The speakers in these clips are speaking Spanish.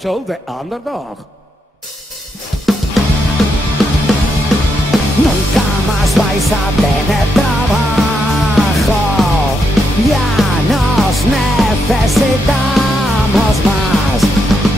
Show the underdog. Nunca más vais a tener trabajo. Ya nos necesitamos más.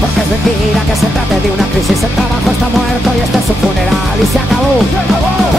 Porque es mentira que se trate de una crisis. El trabajo está muerto y este es su funeral. Y se acabó.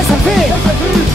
Es el fin.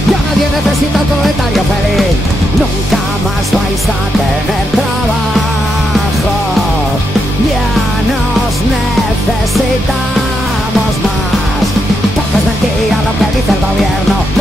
Ya nadie necesita un proletario feliz. Nunca más vais a tener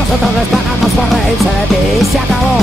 Nosotros les pagamos por reírse de ti. Y se acabó.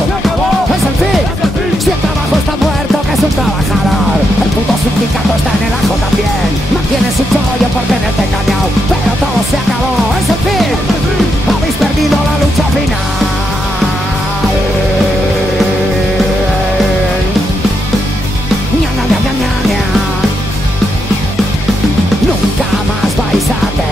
Es el fin. Si el trabajo está muerto, que es un trabajador. El puto sindicato está en el ajo también. Mantiene su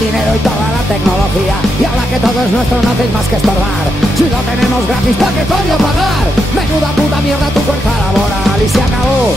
dinero y toda la tecnología. Y ahora que todo es nuestro, no hacéis más que estorbar. Si lo tenemos gratis, ¿para qué coño pagar? Menuda puta mierda tu fuerza laboral. Y se acabó.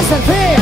Es el fin.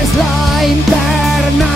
Es la internacional.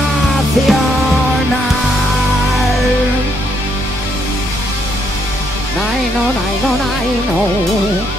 Nine, no, nine, no, nine, no.